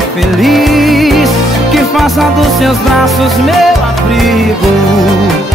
feliz Que faça dos seus braços meu abrigo.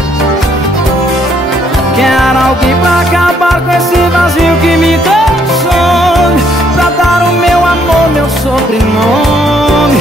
Quero alguém pra acabar com esse vazio que me consome Pra dar o meu amor, meu sobrenome.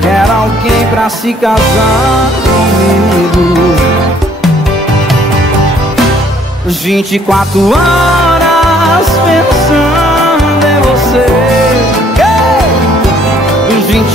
Quero alguém pra se casar comigo. 24 horas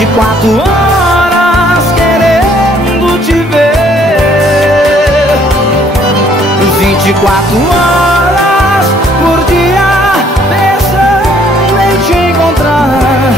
24 horas querendo te ver. 24 horas por dia pensando em te encontrar.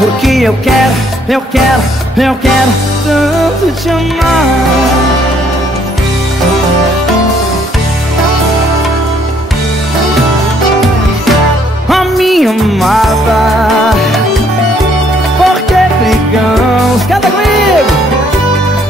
Porque eu quero, eu quero, eu quero tanto te amar. Amada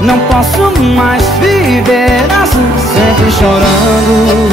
Não posso mais viver assim Sempre chorando.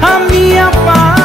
A minha paz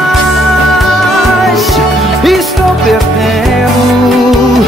Estou perdendo.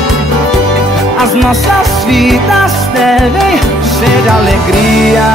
As nossas vidas devem ser de alegria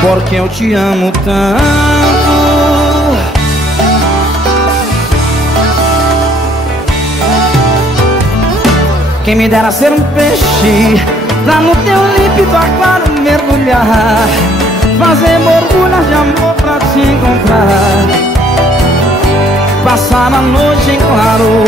Porque eu te amo tanto Quem me dera ser um peixe Pra no teu límpido aquário mergulhar Fazer mergulhas de amor pra te encontrar. Passar a noite em claro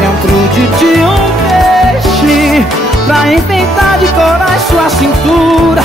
Dentro de ti um peixe Pra enfeitar de corais sua cintura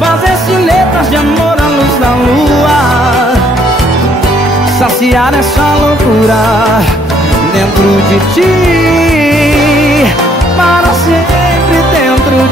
Fazer-se letras de amor à luz da lua. Saciar essa loucura Dentro de ti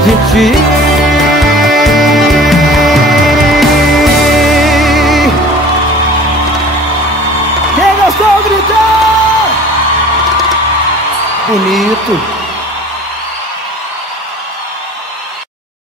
de ti. Quem gostou, gritar! Bonito.